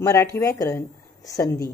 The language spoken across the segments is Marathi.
मराठी व्याकरण संधी.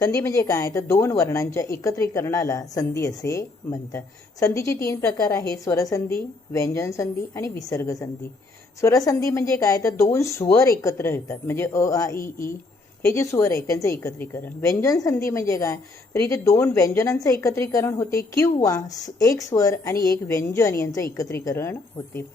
संधी म्हणजे काय? तर दोन वर्णांच्या एकत्रीकरणाला संधी असे म्हणतात. संधीचे तीन प्रकार आहेत स्वरसंधी व्यंजन संधी आणि विसर्ग संधी. स्वरसंधी म्हणजे काय? तर दोन स्वर एकत्र येतात. म्हणजे अ आ ई ई हे जे स्वर आहेत त्यांचं एकत्रीकरण. व्यंजन संधी म्हणजे काय? तर इथे दोन व्यंजनांचं एकत्रीकरण होते किंवा एक स्वर आणि एक व्यंजन यांचं एकत्रीकरण होते.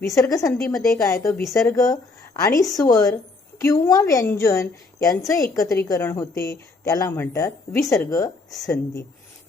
विसर्ग संधीमध्ये काय? तर विसर्ग आणि स्वर किंवा व्यंजन यांचं एकत्रीकरण होते. त्याला म्हणतात विसर्ग संधी.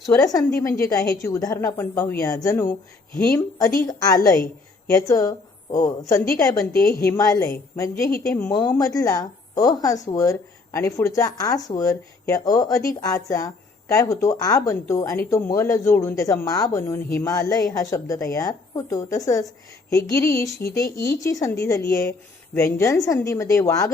स्वरसंधी म्हणजे काय? ह्याची उदाहरणं आपण पाहूया. जणू हिम अधिक आलय. ह्याचं संधी काय बनते? हिमालय. म्हणजे इथे म मधला अ हा स्वर आणि पुढचा आ स्वर या अ अधिक आचा काय होतो? आ बनतो आणि तो मल जोडून त्याचा मा बनून हिमालय हा शब्द तयार होतो. तसंच हे गिरीश इथे ई ची संधी झाली आहे. व्यंजन संधीमध्ये वाघ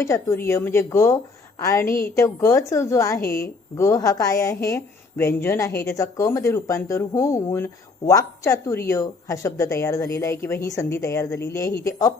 चातुर्य म्हणजे ग आणि त्या गचं जो आहे ग हा काय आहे? व्यंजन आहे. त्याचा क मध्ये रूपांतर होऊन वाक्चातुर्य हा शब्द तयार झालेला आहे किंवा ही संधी तयार झालेली आहे. इथे अप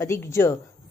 अधिक ज.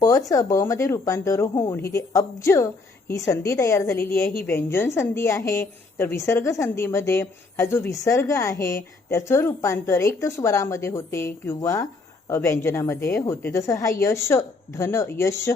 पच ब मध्ये रूपांतर होऊन इथे अब्ज ही संधी तयार झालेली आहे ही व्यंजन संधी आहे तर विसर्ग संधीमध्ये हा जो विसर्ग आहे त्याचं रूपांतर एक तर स्वरामध्ये होते किंवा व्यंजनामध्ये होते. जसं हा यश धन यश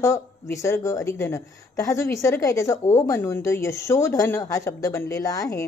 विसर्ग अधिक धन. तर हा जो विसर्ग आहे त्याचा ओ बनून तो यशोधन हा शब्द बनलेला आहे.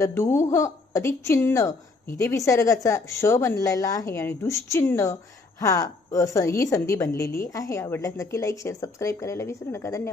तर दुह अधिक चिन्ह इथे विसर्गाचा श बनलेला आहे आणि दुश्चिन्ह हा स- ही संधी बनलेली आहे. आवडल्यास नक्की लाईक शेअर सबस्क्राईब करायला विसरू नका. धन्यवाद.